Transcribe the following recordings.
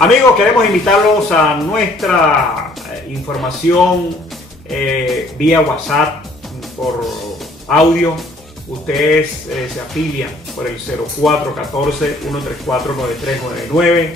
Amigos, queremos invitarlos a nuestra eh, información eh, vía WhatsApp por audio. Ustedes eh, se afilian por el 0414-134-9399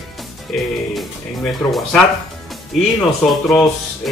en nuestro WhatsApp y nosotros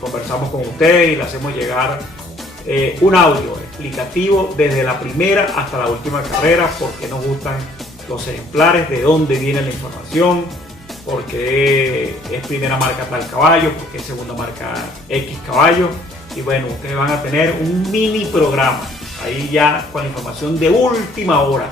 conversamos con ustedes y le hacemos llegar un audio explicativo desde la primera hasta la última carrera, porque nos gustan los ejemplares, de dónde viene la información, porque es primera marca tal caballo, porque es segunda marca X caballo. Y bueno, ustedes van a tener un mini programa ahí ya con la información de última hora,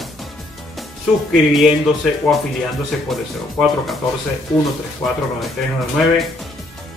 suscribiéndose o afiliándose por el 0414-134-9399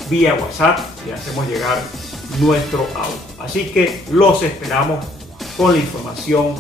vía WhatsApp y hacemos llegar nuestro audio. Así que los esperamos con la información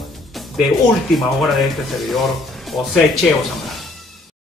de última hora de este servidor José Cheo Zambrano.